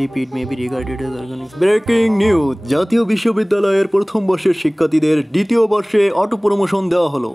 Lipid may be regarded as organic breaking news জাতীয় বিশ্ববিদ্যালয়ের প্রথম বর্ষের শিক্ষার্থীদের দ্বিতীয় বর্ষে অটো প্রমোশন দেওয়া হলো।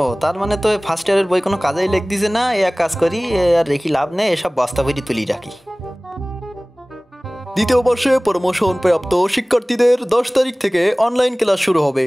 ও তার মানে তো ফার্স্ট ইয়ারের বই কোনো কাজেই লেখ দিছে না এ এক কাজ করি আর রেখি লাভ নেই এসব বস্তা ভরি তুলি রাখি। দ্বিতীয় বর্ষে প্রমোশন প্রাপ্ত শিক্ষার্থীদের দশ তারিখ থেকে অনলাইন ক্লাস শুরু হবে।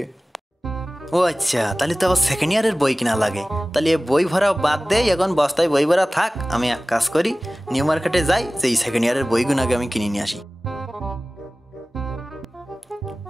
ও আচ্ছা তাহলে তো আবার সেকেন্ড ইয়ারের বই কিনা লাগে। তাহলে এ বই ভরা বাদ দেয় এখন বস্তায় বই ভরা থাক আমি এক কাজ করি নিউ মার্কেটে যাই এই সেকেন্ড ইয়ারের বইগুলো আগে আমি কিনে নিয়ে আসি।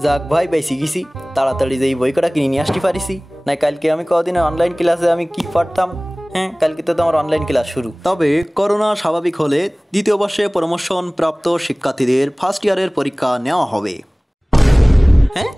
যাক ভাই বেশি গেছি তাড়াতাড়ি যে এই বই কটা কিনে নিয়ে আসতে পারিছি। না কালকে আমি কদিন অনলাইন ক্লাসে আমি কি পারতাম হ্যাঁ কালকে তো আমার অনলাইন ক্লাস শুরু। তবে করোনা স্বাভাবিক হলে দ্বিতীয় বর্ষে প্রমোশন প্রাপ্ত শিক্ষার্থীদের ফার্স্ট ইয়ারের পরীক্ষা নেওয়া হবে। হ্যাঁ?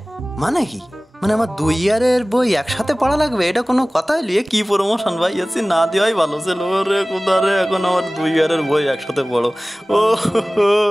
মানে কি? মানে আমার দুই ইয়ারের বই একসাথে পড়া লাগবে, এটা কোনো কথাই লিয়ে কি প্রমোশন ভাই? আছি না দেওয়াই ভালো ছিল। রে কোদারে এখন আমার দুই ইয়ারের বই একসাথে পড়ো। ও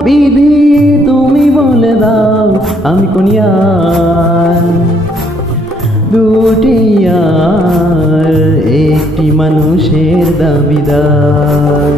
বিধি তুমি বলে দাও, আমি কোন ইয়ার? দুটি ইয়ার, একটি মানুষের দাবিদার।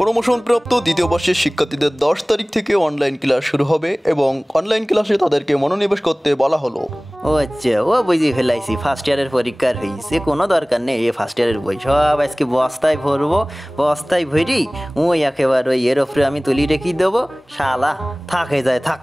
প্রমোশন প্রাপ্ত দ্বিতীয় বর্ষের শিক্ষার্থীদের দশ তারিখ থেকে অনলাইন ক্লাস শুরু হবে এবং অনলাইন ক্লাসে তাদেরকে মনোনিবেশ করতে বলা হলো। ও আচ্ছা ও বুঝি ফেলাইছি ফার্স্ট ইয়ারের পরীক্ষার হয়েছে কোনো দরকার নেই এ ফার্স্ট ইয়ারের বই সব আজকে বস্তায় ভরবো, বস্তায় ভরি, ওই একেবারে ওই এর ওপরে আমি তুলি রেখে দেবো, শালা, থাকে যায়, থাক।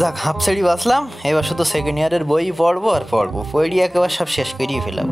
যাক, হাফ সাইডি বাঁচলাম, এবার শুধু সেকেন্ড ইয়ারের বই পড়ব আর পড়ব পড়ি একেবারে সব শেষ করিয়ে ফেলাম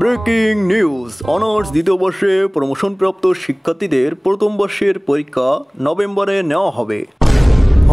ব্রেকিং নিউজ অনার্স দ্বিতীয় বর্ষে প্রমোশন প্রাপ্ত শিক্ষার্থীদের প্রথম বর্ষের পরীক্ষা নভেম্বরে নেওয়া হবে।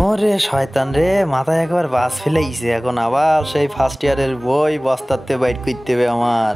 ওরে শয়তান রে, মাথায় একবার বাস ফেলেইছে, এখন আবার সেই ফার্স্ট ইয়ারের বই বস্তাতে বাইর করতে হবে আমার।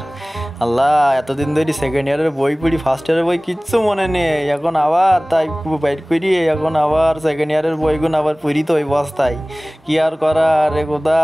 আল্লাহ, এতদিন ধরে সেকেন্ড ইয়ারের বই পড়ি ফার্স্ট ইয়ারের বই কিচ্ছু মনে নেই, এখন আবার তাই বাইর করি, এখন আবার সেকেন্ড ইয়ারের বইগুলো আবার পড়ি তো ওই বস্তায়। কি আর করা রে কোথা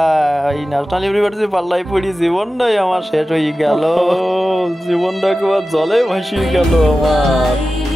এই ন্যাশনাল ইউনিভার্সিটি পাল্লাই পড়ি, জীবনটাই আমার শেষ হয়ে গেল। জীবনটা একবার জলে ভাসিয়ে গেল আমার।